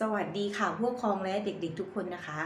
สวัสดีค่ะผู้ปกครองและเด็กๆทุกคนนะคะ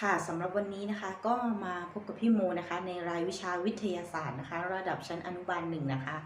ค่ะสำหรับวันนี้นะคะก็มาพบกับพี่โมนะคะ ในรายวิชาวิทยาศาสตร์นะคะ ระดับชั้นอนุบาลหนึ่งนะคะ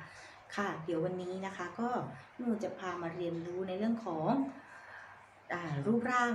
ค่ะ เดี๋ยววันนี้นะคะก็พี่โมจะพามาเรียนรู้ในเรื่องของอรูปร่าง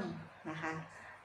นะคะ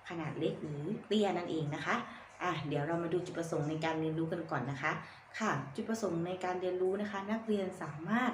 ขนาดเล็กหรือเตี้ยนั่นเองนะคะอะเดี๋ยวเรามาดูจุดประสงค์ในการเรียนรู้กันก่อนนะคะ ค่ะ จุดประสงค์ในการเรียนรู้นะคะ นักเรียนสามารถ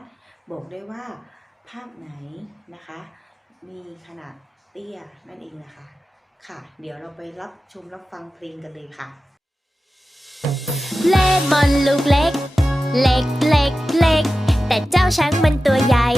บอกได้ว่าภาพไหนนะคะ มีขนาด เตี้ยนั่นเองนะคะ ค่ะ เดี๋ยวเราไปรับชมรับฟังเพลงกันเลยค่ะ เลมอนลูกเล็ก เล็กเล็กเล็ก แต่เจ้าช้างมันตัวใหญ่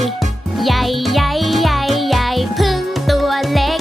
ใหญ่ใหญ่ใหญ่ใหญ่พึ่งตัวเล็ก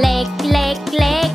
เล็กเล็กเล็ก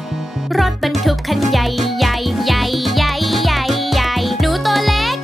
รถบรรทุกคันใหญ่ใหญ่ใหญ่ใหญ่ใหญ่ใหญ่หนูตัวเล็ก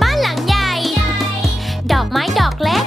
บ้านหลังใหญ่ ดอกไม้ดอกเล็ก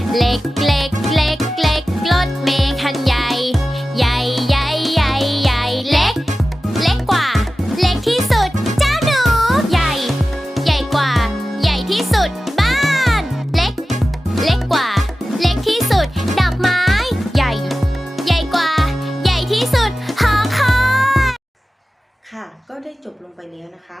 ได้จบลงไปแล้วนะคะ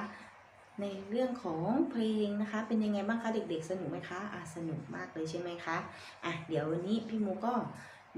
ในเรื่องของเพลงนะคะ เป็นยังไงบ้างคะเด็ก ๆ สนุกไหมคะอะสนุกมากเลยใช่ไหมคะอะเดี๋ยววันนี้พี่โมก็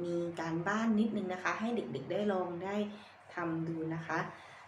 มีการบ้านนิดนึงนะคะ ให้เด็กๆได้ลองได้ทำดูนะคะ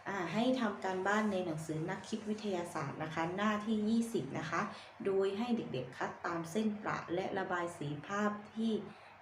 อะให้ทำการบ้านในหนังสือนักคิดวิทยาศาสตร์นะคะ หน้าที่ 20 นะคะ โดยให้เด็กๆคัดตามเส้นประและระบายสีภาพที่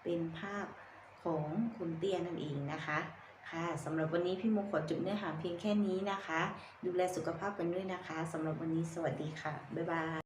เป็นภาพของคุณเตี้ยนั่นเองนะคะ ค่ะสำหรับวันนี้พี่โมขอจบเนื้อหาเพียงแค่นี้นะคะ ดูแลสุขภาพกันด้วยนะคะสำหรับวันนี้สวัสดีค่ะ บ๊ายบาย